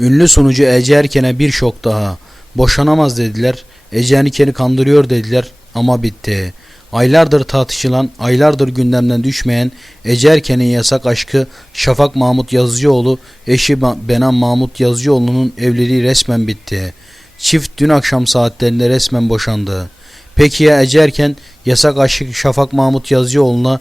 Ünlü sunucu Ece Erken'e bir şok daha. Boşanamaz dediler. Ece Erken'i kandırıyor dediler ama bitti. Aylardır tartışılan, aylardır gündemden düşmeyen Ece Erken'in yasak aşkı Şafak Mahmut Yazıcıoğlu, eşi Benan Mahmut Yazıcıoğlu'nun evliliği resmen bitti. Çift dün akşam saatlerinde resmen boşandı. Peki ya Ece Erken yasak aşık Şafak Mahmut Yazıcıoğlu'na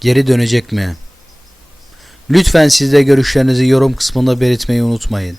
geri dönecek mi? Lütfen siz de görüşlerinizi yorum kısmında belirtmeyi unutmayın.